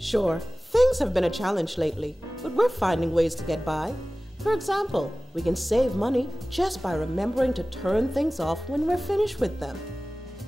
Sure, things have been a challenge lately, but we're finding ways to get by. For example, we can save money just by remembering to turn things off when we're finished with them.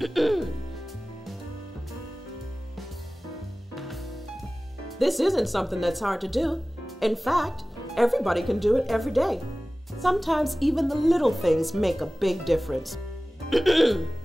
this isn't something that's hard to do. In fact, everybody can do it every day. Sometimes even the little things make a big difference.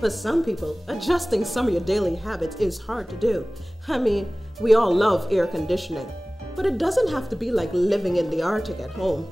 For some people, adjusting some of your daily habits is hard to do. I mean, we all love air conditioning, but it doesn't have to be like living in the Arctic at home.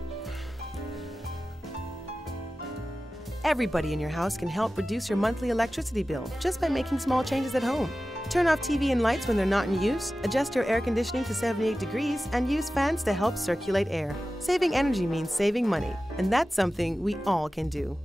Everybody in your house can help reduce your monthly electricity bill just by making small changes at home. Turn off TV and lights when they're not in use, adjust your air conditioning to 78 degrees, and use fans to help circulate air. Saving energy means saving money, and that's something we all can do.